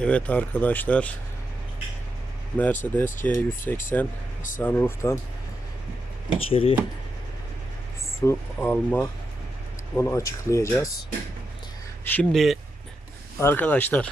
Evet arkadaşlar Mercedes C180 sunroof'tan içeri su alma onu açıklayacağız. Şimdi arkadaşlar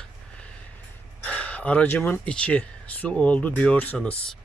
aracımın içi su oldu diyorsanız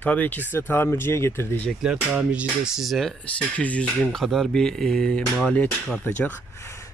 tabii ki size tamirciye getir diyecekler. Tamirci de size 800 bin kadar bir e, maliyet çıkartacak.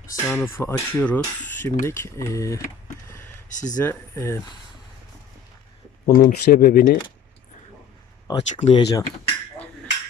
Sunroof'u açıyoruz. Şimdilik e, size e, bunun sebebini açıklayacağım.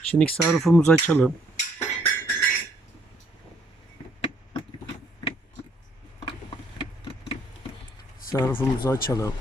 Şimdi sunroofumuzu açalım. Sunroofumuzu açalım.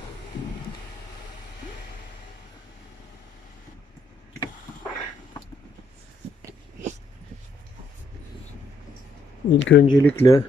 İlk öncelikle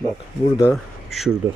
bak burada şurada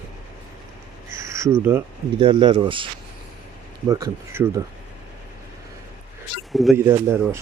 şurada giderler var. Bakın şurada. Burada giderler var.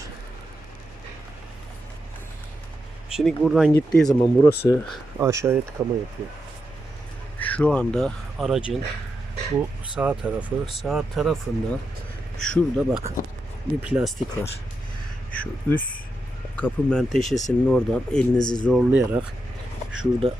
Şimdi buradan gittiği zaman burası aşağıya tıkama yapıyor. Şu anda aracın bu sağ tarafı sağ tarafında şurada bak bir plastik var. Şu üst kapı menteşesinin oradan elinizi zorlayarak şurada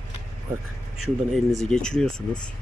bak şuradan elinizi geçiriyorsunuz.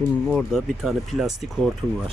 Bunun orada bir tane plastik hortum var.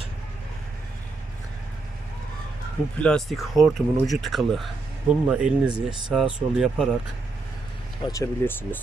Bu plastik hortumun ucu tıkalı. Bununla elinizi sağa sola yaparak açabilirsiniz.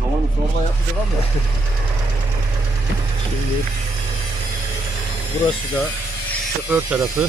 Tamam sorma yapmayacak ama. Şimdi burası da şoför tarafı.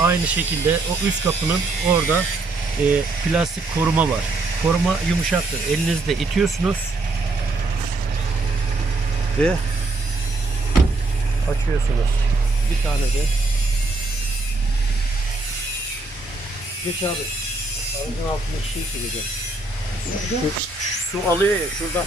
Aynı şekilde o üst kapının orada e, plastik koruma var. Koruma yumuşaktır. Elinizle itiyorsunuz ve açıyorsunuz. Bir tane de geç abi. Aracın altındaki şeyi sileceğim. Şu, su alıyor ya şurada.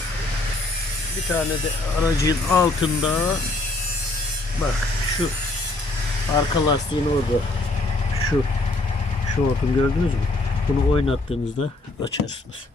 Bir tane de aracın altında bak şu arka lastiğin orada şu şu hortum gördünüz mü? Bunu oynattığınızda açarsınız.